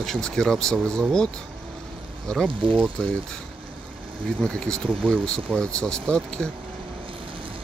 Ачинский рапсовый завод работает. Видно, как из трубы высыпаются остатки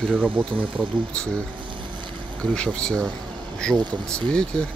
переработанной продукции. Крыша вся в желтом цвете.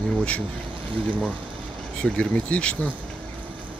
Не очень, видимо, все герметично.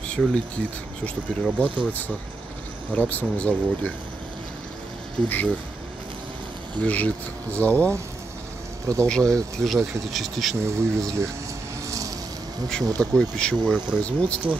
Все летит. Все, что перерабатывается на рапсовом заводе. Тут же лежит зала. Продолжает лежать, хотя частично ее вывезли. В общем, вот такое пищевое производство,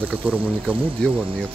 до которому никому дела нет.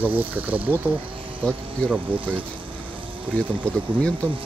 Завод как работал, так и работает. При этом по документам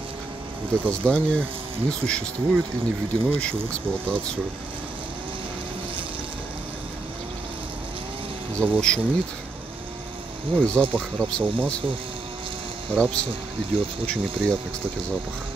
вот это здание не существует и не введено еще в эксплуатацию. Завод шумит. Ну и запах рапсового масла, рапса идет. Очень неприятный, кстати, запах.